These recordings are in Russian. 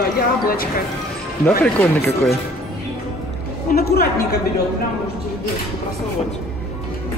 да, яблочко. Да, прикольный какой. Он аккуратненько берет, прям можете ребенку просовывать.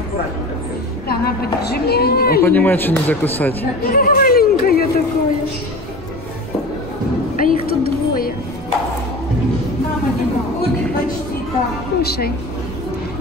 Аккуратненько. Да, на, подержи мне. Он понимает, что нельзя кусать. Маленькая такое. А их тут двое. Почти так. Кушай.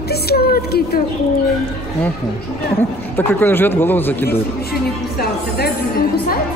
Ты сладкий такой. Ага. Так прикольно живет, голову закидывает. Еще не кусался, да, Джулия? Он кусает?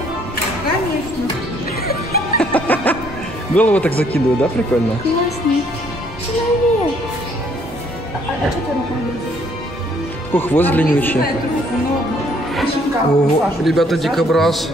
Конечно. Голову так закидывает, да, прикольно? Классный. Человек. А, а что ты рукой Какой хвост длиннющий. Руку. Ого, ребята, дикобраз.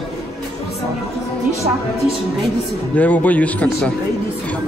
Тише, тишенько, иди сюда. Я его боюсь как-то.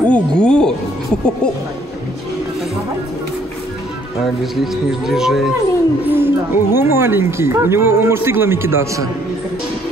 Ого! Познавайте. Так, без лишних движений. Ого, маленький. У него он может иглами кидаться.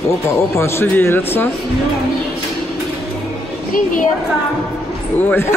Опа, опа, шевелятся. Привет. Ой, Ой, кто к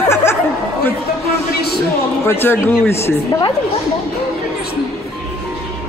вам пришел? потягуйся. Давайте, да, да.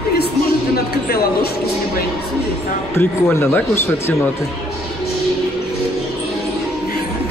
Или сможете на открытой ладошке не боитесь. Прикольно, да, кушают еноты?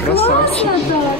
Красавчик. Классно так.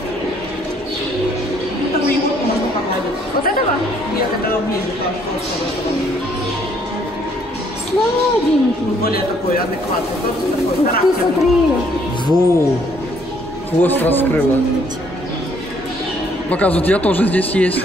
Этого его можно погладить. Вот этого? Нет, это влезет там просто. Сладенький. Более такой адекватный. Тот такой Ух ты, смотри. Воу. Хвост раскрыла. Показывают, я тоже здесь есть.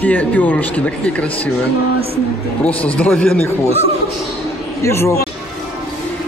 Пе- Перышки, да какие красивые. Просто здоровенный хвост. И жоп.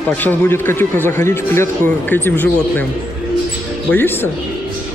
Так, сейчас будет Катюха заходить в клетку к этим животным. Боишься?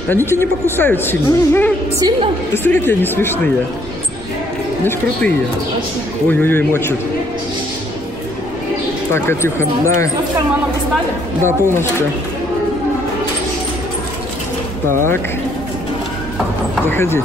Они тебя не покусают сильно. Сильно? Ты смотри, какие они смешные. Они ж крутые. Ой-ой-ой, мочат. Так, Катюха, да, Все в да, полностью. Так. Заходи.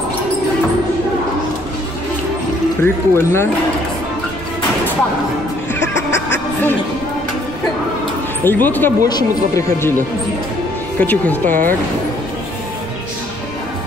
Прикольно. Их было туда больше, мы туда приходили. Катюха, так.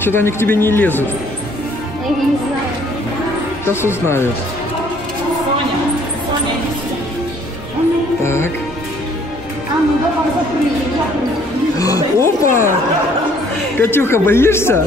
Что-то они к тебе не лезут. Я не знаю. Сейчас узнают. Соня, Соня, иди сюда. Так. А, ну давай закрыли. Опа! Катюха, боишься?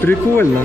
Прикольно.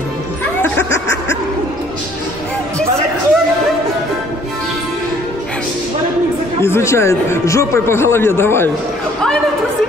Изучает. Жопой по голове, давай. Ай, трусы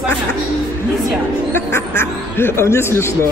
Соня, нельзя. А мне смешно.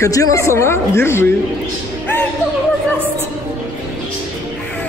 Хотела сама? Держи.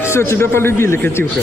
Все, тебя полюбили, Катюха.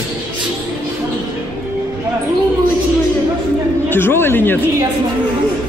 Тяжелый или нет?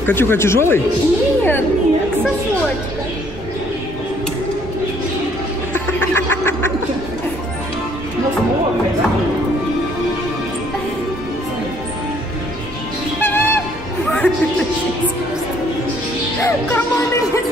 Катюха, тяжелый? Нет, нет, сосочка.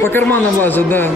По карманам лазят, да.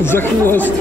За хвост.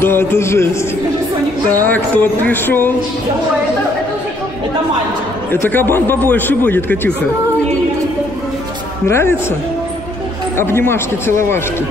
Да, это жесть. Так, тот пришел. Это, мальчик. Это кабан побольше будет, Катюха. Нравится? Обнимашки, целовашки.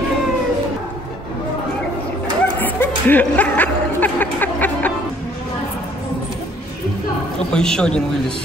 Опа, еще один вылез.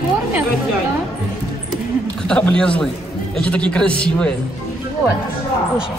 Кормят? Да. Куда влезлый? Эти такие красивые. Вот, кушай.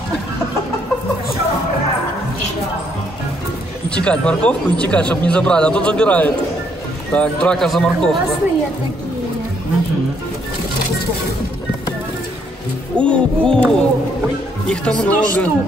Утекать морковку, утекать, чтобы не забрали, а тут забирает. Так, драка за морковку. Классные такие. Ого! Их там много.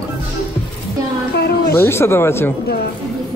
Да, хороший. Боишься давать им? Да.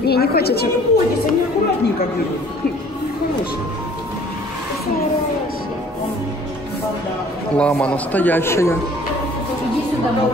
Не, не хочет, чтобы... Ходите, они аккуратненько берут. Лама настоящая. Иди сюда.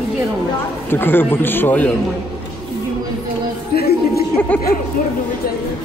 Иди. Такая большая.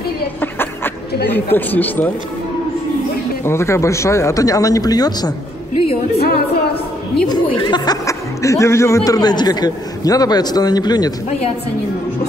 Привет. Так смешно. Она такая большая. А то не- она не плюется? Плюется. Не бойтесь. Я видел в интернете, как... Не надо бояться, она не плюнет. Бояться не нужно.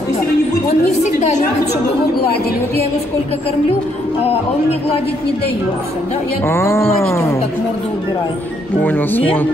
Он не всегда любит, чтобы его гладили. Вот я его сколько кормлю, а он мне гладить не дается. Да? Я гладить, он так морду убирает. Понял, Нет? смотр.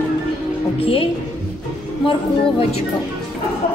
Окей. Морковочка.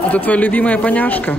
Это твоя любимая поняшка?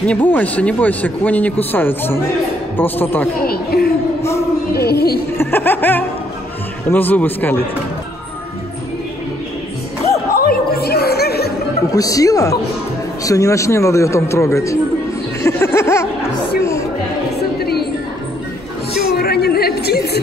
Не бойся, не бойся, кони не кусаются. Просто так. Она зубы скалит. Укусила! Все, не начни, надо ее там трогать. Все, смотри. Все, раненая птица.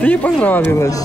Ты ей понравилось.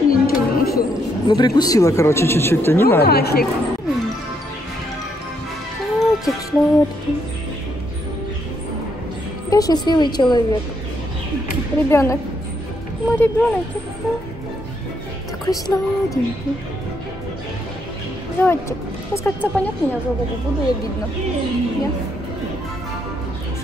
Я ничего не ношу. Ну, прикусила, короче, чуть-чуть, тебе не Ну надо. нафиг. Мальчик сладкий. Я счастливый человек. Ребенок. Мой ребенок такой сладенький. Зайчик. Сейчас как-то понятно, меня зовут, буду обидно. Нет?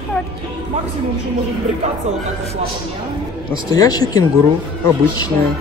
Сладкий. Максимум, что может брекаться вот так с лапами, а? Настоящая кенгуру, обычная.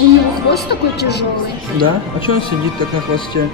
У него хвост такой тяжелый. Да? А что он сидит так на хвосте?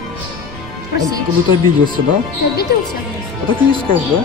Он Спроси. как будто обиделся, да? Обиделся? А так и не скажешь, да?